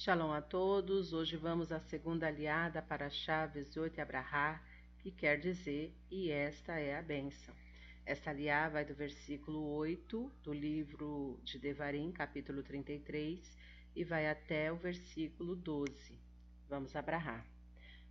Shalom a todos. Hoje vamos à segunda aliada para Chaves 8 Abrahá, que quer dizer e esta é a bênção. Esta aliá vai do versículo 8 do livro de Devarim, capítulo 33, e vai até o versículo 12. Vamos abrahar.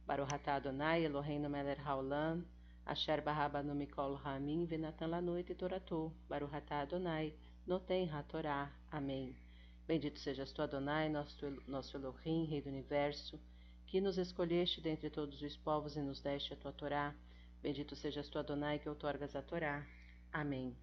Baruch atah Adonai Eloheinu melech haolam, asher barabanu mikol hamim venatan lanoit toratou. Baruch atah Adonai, noten ha-torah. Amém. Bendito sejas tu, Adonai, nosso, nosso Elohim, Rei do Universo, que nos escolheste dentre todos os povos e nos deste a tua Torá. Bendito sejas tu, Adonai, que outorgas a Torá. Amém.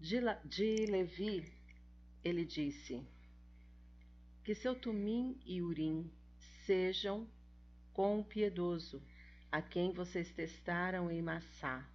De, de Levi, ele disse: Que seu Tumim e Urim sejam com o piedoso, a quem vocês testaram em Massá,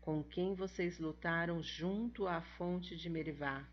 com quem vocês lutaram junto à fonte de Merivá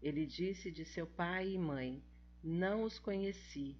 ele disse de seu pai e mãe: Não os conheci.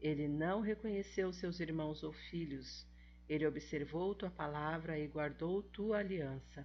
Ele não reconheceu seus irmãos ou filhos. Ele observou tua palavra e guardou tua aliança.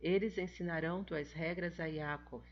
Eles ensinarão tuas regras a Jacob,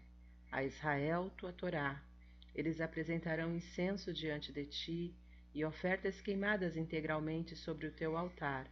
a Israel tua Torá. Eles apresentarão incenso diante de ti e ofertas queimadas integralmente sobre o teu altar.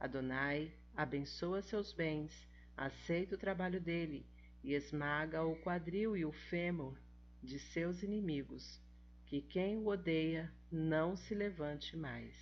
Adonai, abençoa seus bens, aceita o trabalho dele e esmaga o quadril e o fêmur de seus inimigos, que quem o odeia não se levante mais.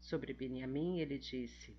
Sobre Benjamim ele disse: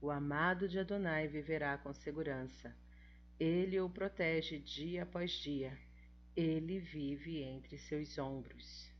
O amado de Adonai viverá com segurança. Ele o protege dia após dia. Ele vive entre seus ombros.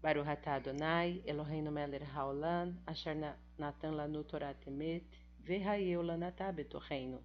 Baruch atah Adonai, Eloheinu melech haolam, asher natan lanu Torah temet, v'hayeu lanatah reino.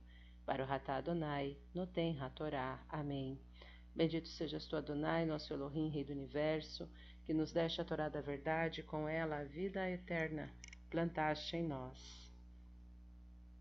Baruch atah Adonai, Noten HaTorá. Amém. Bendito sejas tu, Adonai, nosso Elohim, Rei do Universo, que nos deste a Torá da verdade, com ela a vida eterna plantaste em nós.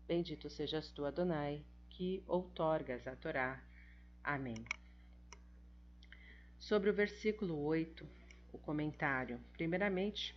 Bendito sejas tu, Adonai, que outorgas a Torá. Amém. Sobre o versículo 8, o comentário. Primeiramente,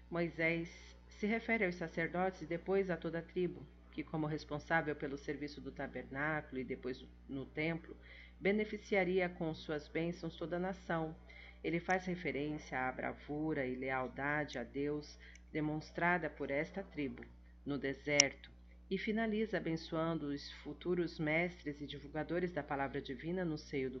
Moisés se refere aos sacerdotes e depois a toda a tribo, que, como responsável pelo serviço do tabernáculo e depois no templo, beneficiaria com suas bênçãos toda a nação. Ele faz referência à bravura e lealdade a Deus demonstrada por esta tribo no deserto e finaliza abençoando os futuros mestres e divulgadores da palavra divina no seio do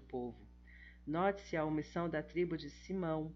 povo. Note-se a omissão da tribo de Simão,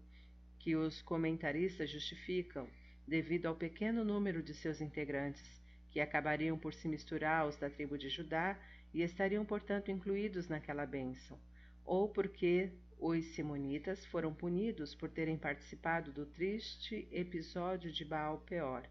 que os comentaristas justificam devido ao pequeno número de seus integrantes que acabariam por se misturar aos da tribo de Judá e estariam, portanto, incluídos naquela bênção, ou porque os simonitas foram punidos por terem participado do triste episódio de Baal Peor.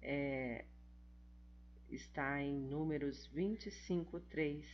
É, está em Números 25, 3,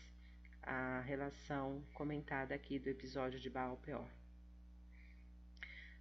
a relação comentada aqui do episódio de Baal Peor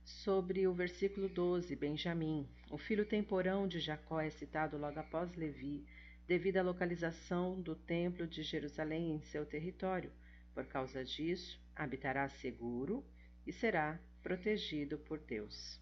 sobre o versículo 12, Benjamim. O filho temporão de Jacó é citado logo após Levi, devido à localização do templo de Jerusalém em seu território. Por causa disso, habitará seguro e será protegido por Deus.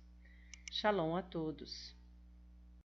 Shalom a todos.